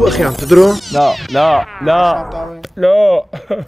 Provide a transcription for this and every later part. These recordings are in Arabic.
شو أخي عم تضرب؟ لا لا لا لا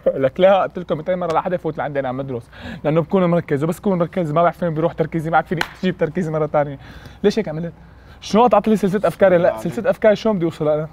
لك لا قلت لكم 200 مرة لا حدا يفوت لعندي أنا عم ادرس لأنه بكون مركز وبس بكون مركز ما بعرف فين بيروح تركيزي ما بعرف فيني تجيب تركيزي مرة ثانية ليش هيك عملت؟ شلون قطعت لي سلسلة أفكاري لا سلسلة أفكاري شلون بدي أوصل أنا؟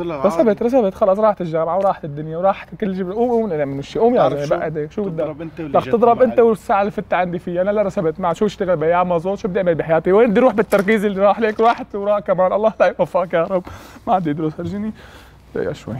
رسبت رسبت خلص راحت الجامعة وراحت الدنيا وراحت كل شيء. قوم قوم أنا من الشيء قوم يا زلمه شو؟ بقى شو بدك؟ تضرب انت تضرب. انت والساعة اللي فت عندي فيها. أنا لا رسبت. مع شو اشتغل بياع أمازون؟ شو بدي أعمل بحياتي؟ وين بدي أروح بالتركيز اللي راح ليك راحت وراء كمان. الله لا يوفقك يا رب. ما عندي دروس ارجيني دقيقه شوي.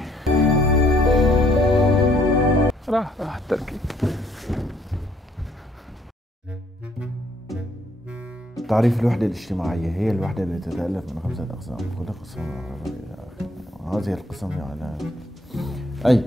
راح راح التركيز. تعريف الوحدة الاجتماعية هي الوحدة التي تتألف من خمسة أقسام كل قسم هذه القسم على أي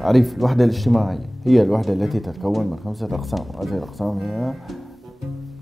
تعريف الوحدة الاجتماعية. هي الوحدة التي تتكون من خمسة أقسام. وهذه الأقسام هي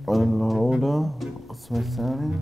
الأولى القسم الثاني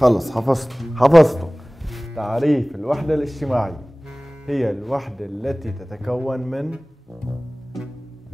خلص حفظت حفظت. تعريف الوحدة الاجتماعية. هي الوحدة التي تتكون من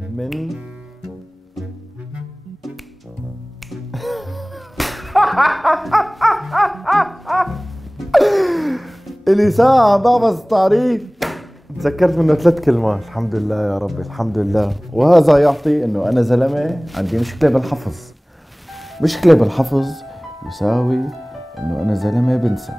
من إلي ساعة عم بحفظ التعريف تذكرت منه ثلاث كلمات. الحمد لله يا ربي الحمد لله. وهذا يعطي إنه أنا زلمة عندي مشكلة بالحفظ. مشكلة بالحفظ يساوي إنه أنا زلمة بنسى.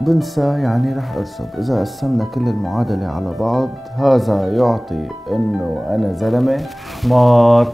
بنسى يعني رح ارسب إذا قسمنا كل المعادلة على بعض هذا يعطي إنه أنا زلمة حمار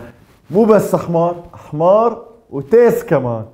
مو بس حمار حمار وتيس كمان.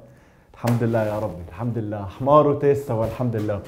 الحمد لله يا ربي الحمد لله. حمار وتيس سوا الحمد لله.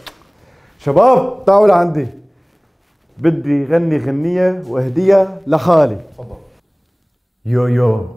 شباب تعالوا لعندي بدي غني غنية وهدية لحالي يو يو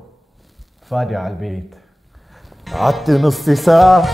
فادي على البيت. قعدت نص ساعة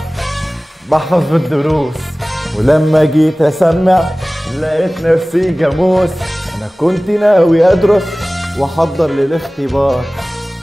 بحفظ بالدروس ولما جيت أسمع لقيت نفسي جاموس. أنا كنت ناوي أدرس وأحضر للاختبار.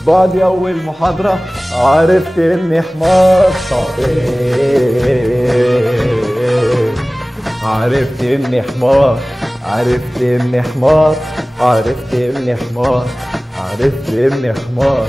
بعد أول محاضرة عرفت إني حمار. إيه؟ عرفت إني حمار عرفت إني حمار عرفت إني حمار عرفت إني حمار.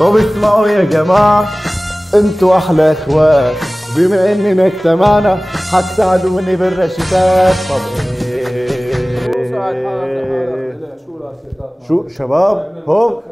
طب اسمعوا يا جماعة أنتوا أحلى اخوات بما اننا اجتمعنا هتساعدوني بالرشيدات. طب إيه؟ شو شباب؟ هوب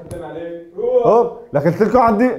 هوب. لكن قلت لكم عندي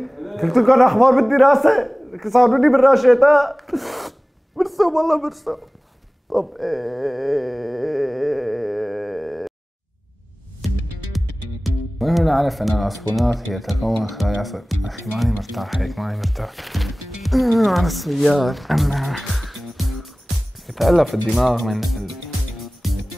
قلت لكم أنا حمار بالدراسة؟ ساعدوني بالراشيتات برسم والله برسم طب من هنا عرف أن العصفونات هي تكون خلايا عصب أخي ماني مرتاح هيك ماني مرتاح. آه، على السيار أنا يتألف الدماغ من ال...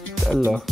يتألف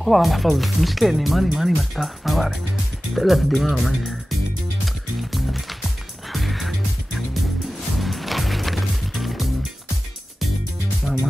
والله عم بحفظ المشكلة إني ماني ماني مرتاح ما بعرف. يتألف الدماغ من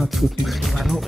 ما ما تفوت مخي معلومة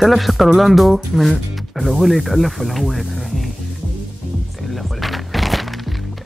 تألف شقة رولاندو من اللي هو اللي يتألف ولا هو يتألف؟ ولا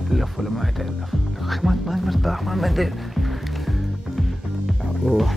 يتألف؟ ولا ما يتألف؟ أخي ما ما مرتاح ما بدي روح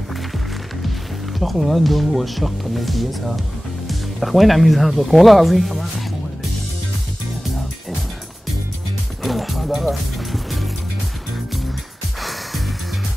شق رونالدو هو الشق الذي يذهب. أخ وين عم يذهب؟ والله العظيم.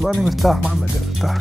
ماني مرتاح ما عم بقدر أرتاح.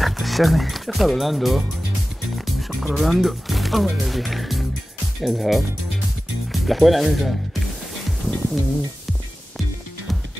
اختشني شق رونالدو شق رونالدو هو الذي يذهب لك وين عم يذهب؟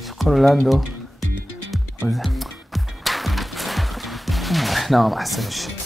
شق رونالدو وذهب. نعم احسن شيء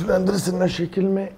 بدنا ندرس لنا شي كلمة.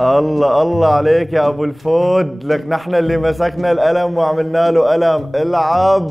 الله الله عليك يا أبو الفود. لك نحن اللي مسكنا القلم وعملنا له قلم العب.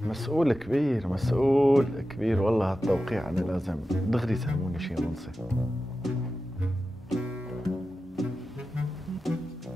مسؤول كبير مسؤول كبير. والله هالتوقيع أنا لازم. دغري يسلموني شي منصف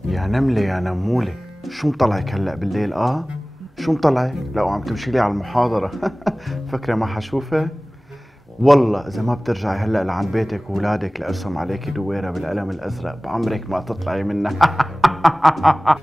يا نملة يا نمولة. شو مطلعك هلأ بالليل؟ آه؟ شو مطلعك؟ لو عم تمشي لي على المحاضرة. فكرة ما حشوفك؟ والله إذا ما بترجعي هلأ لعند بيتك وولادك لأرسم عليكي دويرة بالقلم الأزرق بعمرك ما تطلعي منها.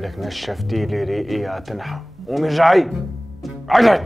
لك نشفتي لي ريقي يا تنحى. قومي ارجعي. ارجعي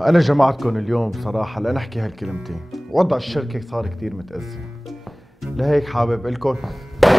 أنا جمعتكم اليوم بصراحة لنحكي هالكلمتين. وضع الشركة صار كتير متأزم. لهيك حابب لكم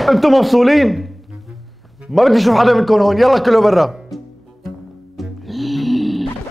أنتم مفصولين ما بدي أشوف حدا منكم هون. يلا كله برا.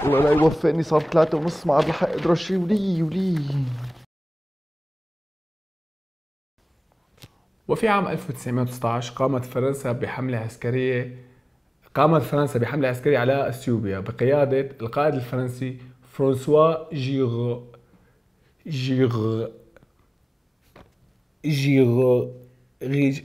الله لا يوفقني صار ثلاثة ونص ما عاد لحق ادرس شي. ولي ولي. وفي عام 1919 قامت فرنسا بحملة عسكرية قامت فرنسا بحملة عسكرية على إثيوبيا بقيادة القائد الفرنسي فرانسوا جيغ جيغ جيغ غيج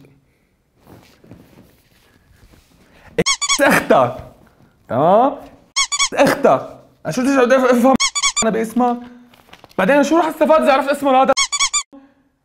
أختك تمام؟ أختك شو بدي افهم أنا باسمك بعدين شو راح استفاد إذا عرفت اسمه هذا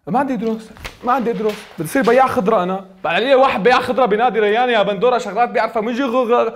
ما عندي دروس. ما عندي دروس. بدي اصير بياع خضرة أنا. بعد لي واحد بياع خضرة بنادي ريان يا بندورة شغلات بيعرفها من جيغ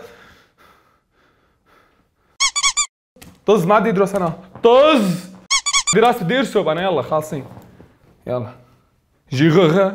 طز ما عندي دروس أنا. طز! دراسة بدي ارسب أنا يلا خالصين. يلا. جيغ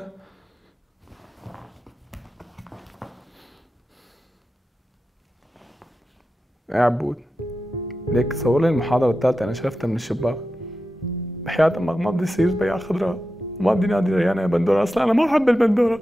يا عبود ليك صور لي المحاضرة الثالثة أنا شرفتها من الشباك. بحياة أمك ما بدي صير بياع خضرة وما بدي نادي ريانة يا بندورة. أصلا أنا ما بحب البندورة.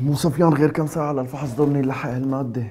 مو صفيان غير كم ساعة للفحص ضلني لحق هالمادة.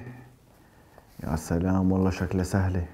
يا سلام والله شكلها سهلة.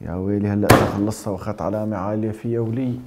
يا ويلي هلأ خلصتها وأخذت علامة عالية فيها ولي.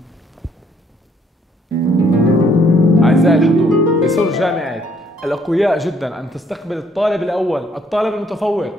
أعزائي الحضور يسر جامعة الأقوياء جدا أن تستقبل الطالب الأول الطالب المتفوق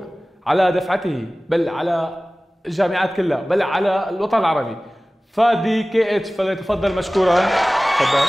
على دفعته بل على الجامعات كلها بل على الوطن العربي. فادي كي إتش فليتفضل مشكورا. تفضل.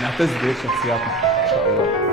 نعتز بهيك شخصياتنا إن شاء الله.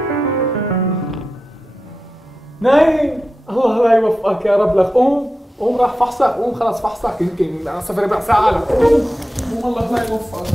نايم! الله لا يوفقك يا رب لك قوم قوم راح فحصك قوم خلص فحصك يمكن أنا صفر ربع ساعة لك قوم الله لا يوفقك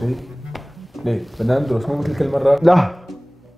شيء؟ ليه؟ بدنا ندرس مو مثل كل مرة؟ لا.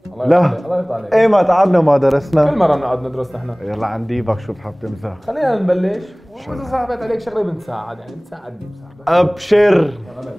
الله لا. الله يرضى عليك. إيه ما تعبنا ما كل درسنا مرة بنقعد ندرس نحن. يلا عندي بك شو بتحب تمزح خلينا نبلش. وإذا صعبت عليك شغلة بنساعد يعني بنساعدني بساعدك أبشر. يلا بلش.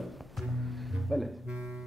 بلش.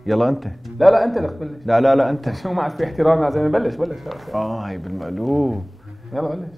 يلا أنت. لا لا أنت بدك تبلش لا لا لا أنت. شو معك في احترام يا زلمة بلش بلش. آه هي بالمقلوب يلا بلش.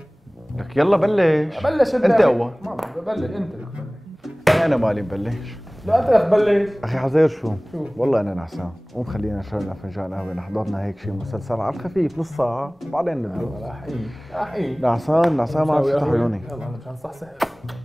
لك يلا بلش. بلش انت انت أول. ما بلش انت. تبلش أنا مالي مبلش لا أنت بدك تبلش أخي حزير شو؟ شو؟ والله أنا نعسان قوم خلينا نشرب لنا فنجان قهوه نحضرنا هيك شي مسلسل على الخفيف نص ساعة. وبعدين ندرس رايحين رايحين نعسان نعسان ما عم فتح عيوني. يلا أنا مشان صحصح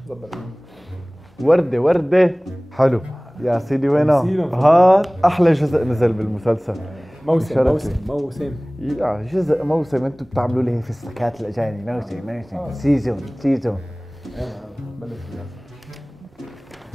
ظبط وردة وردة. حلو. يا سيدي وينها؟ هاد أحلى جزء نزل بالمسلسل. موسم. موسم موسم. يا جزء موسم أنتم بتعملوا لي في السكات الأجانب. موسم موسم آه. season season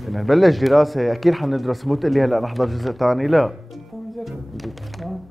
بدنا نبلش دراسة. أكيد حندرس مو تقول لي هلأ نحضر جزء ثاني لا.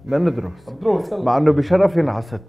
بدنا ندرس. دروس مع إنه بشرفي انعست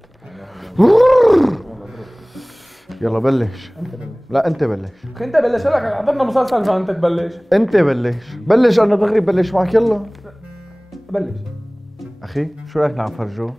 يلا بلش. أنت بلش. لا أنت بلش. أنت بلش. لك حضرنا مسلسل مشان انت تبلش. أنت بلش. بلش أنا دغري بلش معك. يلا. بلش. أخي شو رأيك نعم فرجو؟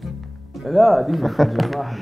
لا دي ما واحد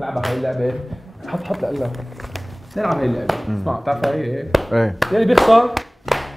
لعبة هاي اللعبة. حط حط لقلك نلعب هاي اللعبة. اسمع بتعرف هي؟ إيه. إيه يلي بيخسر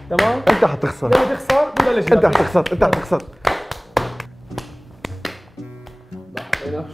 تمام؟ أنت حتخسر يلي بيخسر ببلش أنت حتخسر أنت حتخسر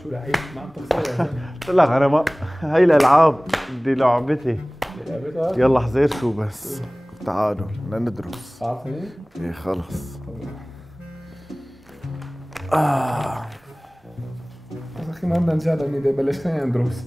شو لعيب؟ ما عم تخسر قلت لك أنا ما هاي الألعاب دي لعبتي. لعبتك يلا حزير شو بس؟ تعالوا بدنا ندرس عارفني إيه خلص. بس أخي ما بدنا نجاد اني بدي بلش خلينا ندرس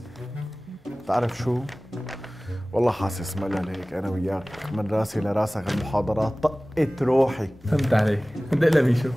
بتعرف شو؟ والله حاسس ملل هيك أنا وياك. من راسي لراسك المحاضرات طقت روحي. فهمت عليك. بدي أقلب مين شو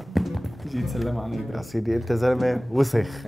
تيجي تسلم علي. يا سيدي أنت زلمة وسخ.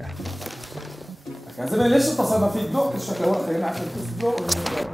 يا زلمة ليش اتصلنا فيك؟ دق الشكوى خلينا عشان تسدق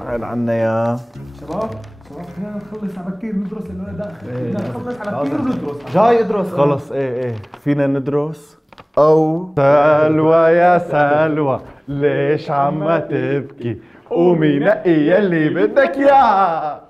عين عنا يا شباب. خلينا نخلص على بكير ندرس اللي داخل. خلينا نخلص على بكير وندرس جاي ادرس. خلص إيه إيه. فينا ندرس. أو سلوى يا سلوى ليش عم تبكي؟ قومي نقي يلي بدك اياه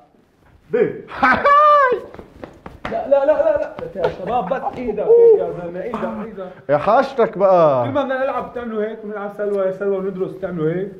لا لا لا لا لا. يا شباب بس إيدك هيك يا زلمه إيدك إيدك. يا حاجتك بقى. كل ما بدنا نلعب بتعملوا هيك؟ ونلعب سلوى يا سلوى وندرس بتعملوا هيك؟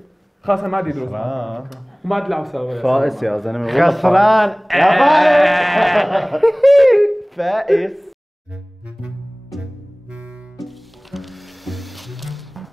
خلاص أنا ما عاد يدرس. آه. وما نلعب سوا. يا فائس يا زلمة. والله خسران. يا فائز. فائز.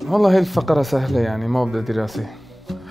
والله هي الفقرة سهلة يعني ما بدها دراسة.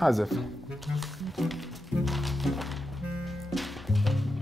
حذف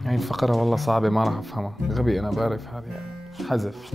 هاي الفقرة والله صعبة ما راح أفهمها. غبي أنا بعرف هذه يعني. حذف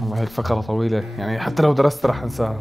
والله هاي الفقرة طويلة يعني حتى لو درست راح أنساها.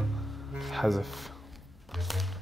حذف.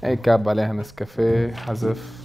هي كاب عليها نسكافيه حذف.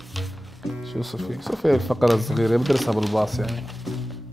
شو صفي صفي هي الفقرة الصغيرة بدرسها بالباص يعني.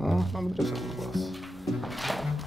آه، ما بدرسها بالباص.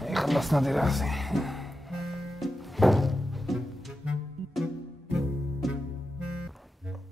هي خلصنا دراسة.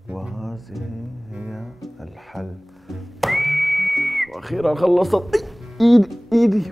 وهذه هي الحل. وأخيرا خلصت. ايدي ايدي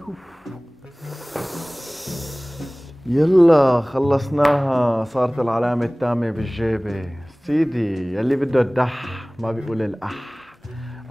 يلا خلصناها. صارت العلامة التامة بالجيبة. سيدي يلي بده الدح ما بيقول الأح.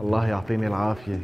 الله يعطيني العافية.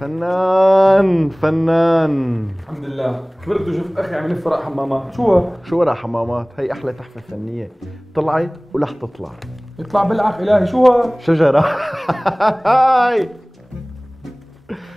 فنان فنان. الحمد لله. كبرت وشفت أخي عم يلف وراء حمامات. شو؟ شو ورا حمامات؟ هي أحلى تحفة فنية. طلعي ورح تطلع يطلع بالعف إلهي. شو هو؟ شجرة. هاي.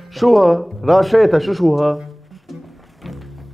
شو ها؟ راشيتها شو شو ها؟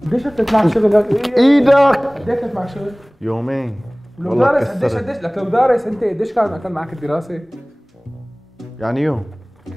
قديش اخذت معك شغل؟ إيدك قديش معك شغل؟ يومين لو دارس قديش. قديش لك لو دارس أنت قديش كان كان معك الدراسة؟ يعني يوم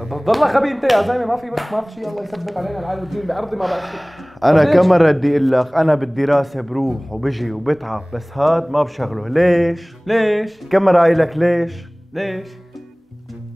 ضلك غبي أنت يا زلمة ما في ما في شيء الله يثبت علينا العالم والدين بارضي ما شيء أنا؟ كم مرة بدي إقول لك أنا بالدراسة بروح وبجي وبتعب بس هاد ما بشغله ليش؟ ليش؟ كم مرة قايل لك ليش؟ ليش؟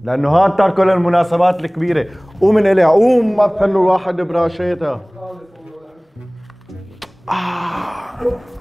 لأنه هاد تركه للمناسبات الكبيرة قوم من إلي قوم ما بفنوا الواحد براشيتها ما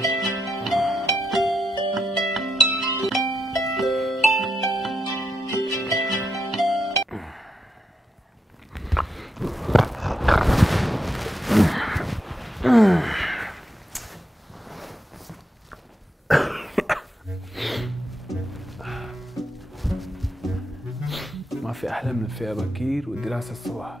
في أحلى من الفئه بكير والدراسه الصبح.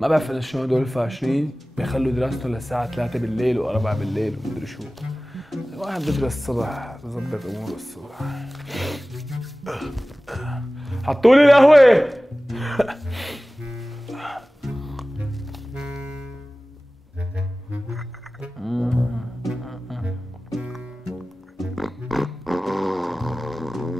ما بعرف أنا شلون هدول الفاشلين بيخلوا دراسته للساعة 3 بالليل و4 بالليل ومدري شو الواحد بدرس الصبح بظبط أموره الصبح. حطوا لي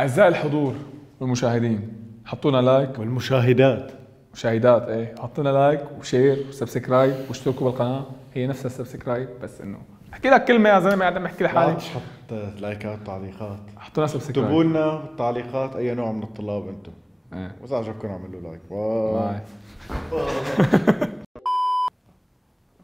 أعزائي الحضور والمشاهدين حطونا like. والمشاهدات. مشاهدات إيه حطونا like و share و subscribe واشتركوا بالقناة. هي نفسها ال subscribe بس إنه أحكي لك كلمة يا زلمة قاعد احكي لحالي تحط لايكات تعليقات. حطونا subscribe. اكتبوا لنا بالتعليقات أي نوع من الطلاب أنتم. إيه. وإذا عجبكم اعملوا like. Wow. Bye.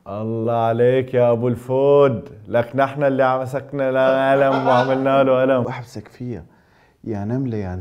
الله عليك يا أبو الفود. لك نحن اللي مسكنا القلم وعملنا له قلم بحبسك فيها يا نملة يا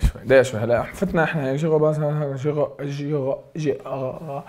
شوي دقيقة شوي هلا فتنا إحنا. شغل بس شغل شغل شغل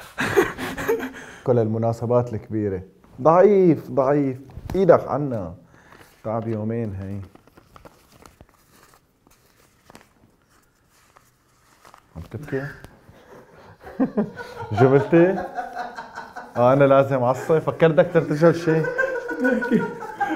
كل المناسبات الكبيرة. ضعيف ضعيف. إيدك عنا. تعب يومين هي. عم تبكي؟ جبلتي؟ آه أنا لازم اعصب فكرت بدك ترتجل شيء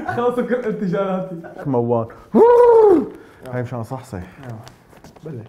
خلص كل ارتجالاتي موال. هاي مشان صحصح. بلش.